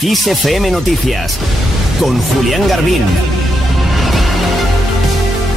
Kiss Noticias con Julián Garbín.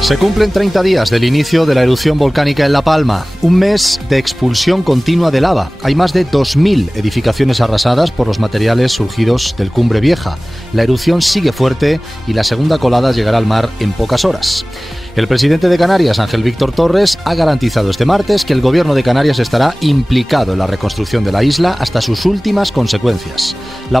Se cumplen 30 días del inicio de la erupción volcánica en La Palma, un mes de expulsión continua de lava. Hay más de 2.000 edificaciones arrasadas por los materiales surgidos del Cumbre Vieja. La erupción sigue fuerte y la segunda colada llegará al mar en pocas horas. El presidente de Canarias, Ángel Víctor Torres, ha garantizado este martes que el gobierno de Canarias estará implicado en la reconstrucción de la isla hasta sus últimas consecuencias. La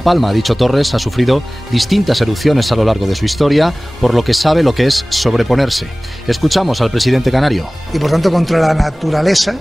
Palma, ha dicho Torres, ha sufrido distintas erupciones a lo largo de su historia, por lo que sabe lo que es sobreponerse. Escuchamos al presidente canario. Y por tanto, contra la naturaleza,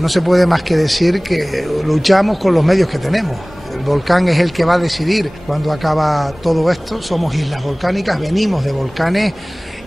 no se puede más que decir que luchamos con los medios que tenemos. El volcán es el que va a decidir cuándo acaba todo esto. Somos islas volcánicas, venimos de volcanes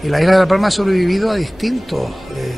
y la isla de La Palma ha sobrevivido a distintos eh,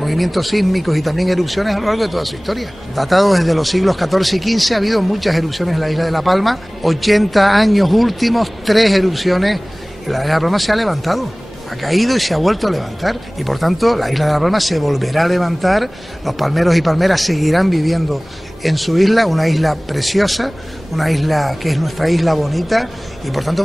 movimientos sísmicos y también erupciones a lo largo de toda su historia. Datado desde los siglos XIV y XV ha habido muchas erupciones en la isla de La Palma, 80 años últimos, tres erupciones la isla de La Palma se ha levantado ha caído y se ha vuelto a levantar. Y por tanto, la isla de La Palma se volverá a levantar, los palmeros y palmeras seguirán viviendo en su isla, una isla preciosa, una isla que es nuestra isla bonita y por tanto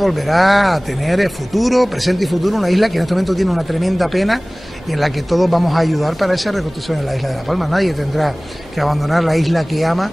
volverá a tener futuro, presente y futuro, una isla que en este momento tiene una tremenda pena y en la que todos vamos a ayudar para esa reconstrucción en la isla de La Palma. Nadie tendrá que abandonar la isla que ama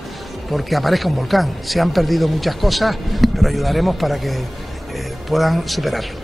porque aparezca un volcán. Se han perdido muchas cosas, pero ayudaremos para que eh, puedan superarlo.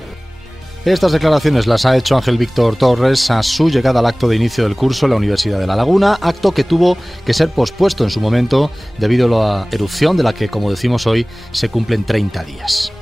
Estas declaraciones las ha hecho Ángel Víctor Torres a su llegada al acto de inicio del curso en la Universidad de La Laguna, acto que tuvo que ser pospuesto en su momento debido a la erupción de la que, como decimos hoy, se cumplen 30 días.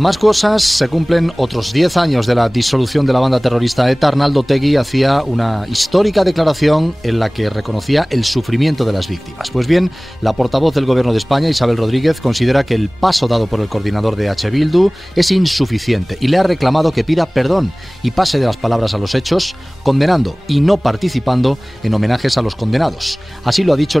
Más cosas, se cumplen otros 10 años de la disolución de la banda terrorista ETA. Arnaldo Tegui hacía una histórica declaración en la que reconocía el sufrimiento de las víctimas. Pues bien, la portavoz del Gobierno de España, Isabel Rodríguez, considera que el paso dado por el coordinador de H. Bildu es insuficiente y le ha reclamado que pida perdón y pase de las palabras a los hechos, condenando y no participando en homenajes a los condenados. Así lo ha dicho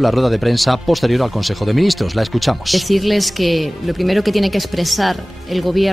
la rueda de prensa posterior al Consejo de Ministros. La escuchamos. Decirles que lo primero que tiene que expresar el Gobierno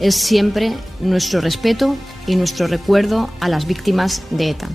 es siempre nuestro respeto y nuestro recuerdo a las víctimas de ETA.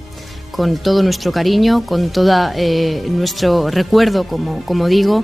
Con todo nuestro cariño, con todo eh, nuestro recuerdo, como, como digo,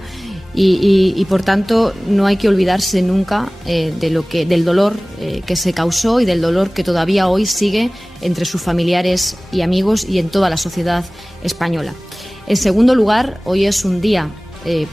y, por tanto no hay que olvidarse nunca eh, de lo que, del dolor eh, que se causó y del dolor que todavía hoy sigue entre sus familiares y amigos y en toda la sociedad española. En segundo lugar, hoy es un día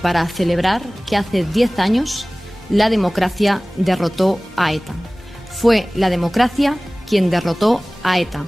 para celebrar que hace 10 años la democracia derrotó a ETA. Fue la democracia quien derrotó a ETA.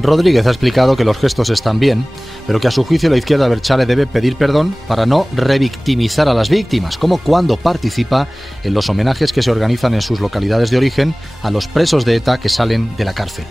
Rodríguez ha explicado que los gestos están bien, pero que a su juicio la izquierda Berchale debe pedir perdón para no revictimizar a las víctimas, como cuando participa en los homenajes que se organizan en sus localidades de origen a los presos de ETA que salen de la cárcel.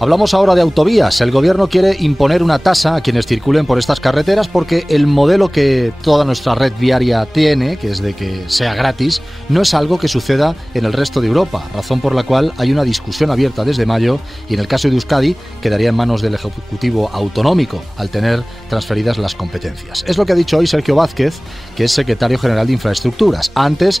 Hablamos ahora de autovías. El gobierno quiere imponer una tasa a quienes circulen por estas carreteras porque el modelo que toda nuestra red viaria tiene, que es de que sea gratis, no es algo que suceda en el resto de Europa, razón por la cual hay una discusión abierta desde mayo y en el caso de Euskadi quedaría en manos del Ejecutivo Autonómico al tener transferidas las competencias. Es lo que ha dicho hoy Sergio Vázquez, que es secretario general de Infraestructuras. Antes,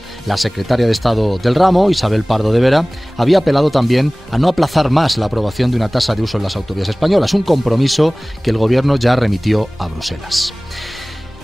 la secretaria de Estado del ramo, Isabel Pardo de Vera, había apelado también a no aplazar más la aprobación de una tasa de uso en las autovías españolas, un compromiso que el Gobierno ya remitió a Bruselas.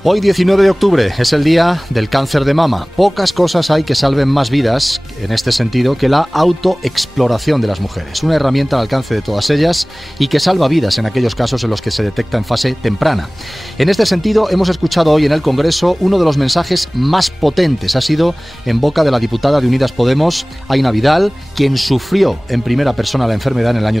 Hoy 19 de octubre es el día del cáncer de mama. Pocas cosas hay que salven más vidas en este sentido que la autoexploración de las mujeres, una herramienta al alcance de todas ellas y que salva vidas en aquellos casos en los que se detecta en fase temprana. En este sentido, hemos escuchado hoy en el Congreso uno de los mensajes más potentes. Ha sido en boca de la diputada de Unidas Podemos, Aina Vidal, quien sufrió en primera persona la enfermedad en el año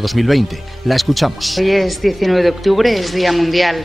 2020. La escuchamos. Hoy es 19 de octubre, es Día Mundial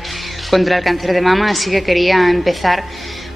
contra el Cáncer de Mama, así que quería a empezar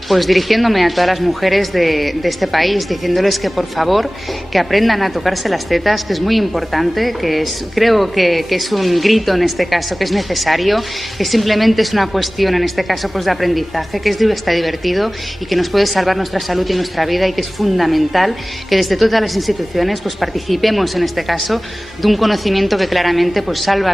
pues dirigiéndome a todas las mujeres de, este país, diciéndoles que por favor que aprendan a tocarse las tetas, que es muy importante, que es, creo que, es un grito en este caso, que es necesario, que simplemente es una cuestión en este caso pues de aprendizaje, que es, está divertido y que nos puede salvar nuestra salud y nuestra vida y que es fundamental que desde todas las instituciones pues participemos en este caso de un conocimiento que claramente pues salva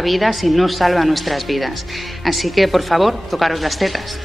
vidas y no salva nuestras vidas. Así que por favor, tocaros las tetas.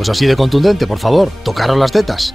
Pues así de contundente, por favor, tocaros las tetas.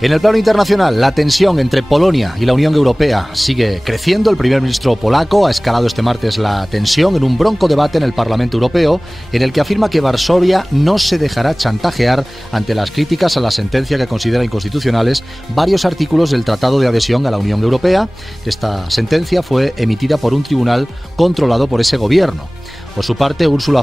En el plano internacional, la tensión entre Polonia y la Unión Europea sigue creciendo. El primer ministro polaco ha escalado este martes la tensión en un bronco debate en el Parlamento Europeo, en el que afirma que Varsovia no se dejará chantajear ante las críticas a la sentencia que considera inconstitucionales varios artículos del Tratado de Adhesión a la Unión Europea. Esta sentencia fue emitida por un tribunal controlado por ese gobierno. Por su parte, Ursula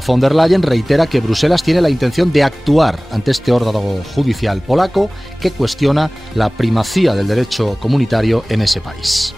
von der Leyen reitera que Bruselas tiene la intención de actuar ante este órgano judicial polaco que cuestiona la primacía del derecho comunitario en ese país.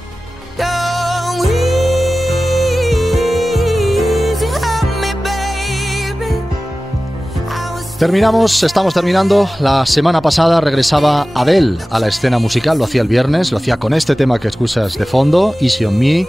Terminamos, estamos terminando. La semana pasada regresaba Adele a la escena musical, lo hacía el viernes, lo hacía con este tema que escuchas de fondo, Easy on Me.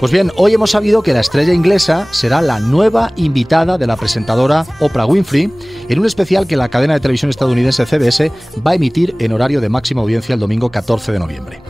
Pues bien, hoy hemos sabido que la estrella inglesa será la nueva invitada de la presentadora Oprah Winfrey en un especial que la cadena de televisión estadounidense CBS va a emitir en horario de máxima audiencia el domingo 14 de noviembre.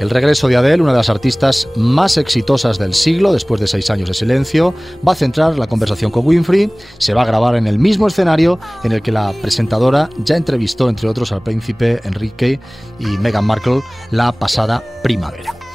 El regreso de Adele, una de las artistas más exitosas del siglo, después de seis años de silencio, va a centrar la conversación con Winfrey, se va a grabar en el mismo escenario en el que la presentadora ya entrevistó, entre otros, al príncipe Enrique y Meghan Markle la pasada primavera.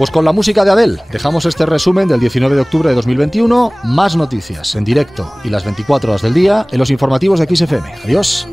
Pues con la música de Adele dejamos este resumen del 19 de octubre de 2021. Más noticias en directo y las 24 horas del día en los informativos de XFM. Adiós.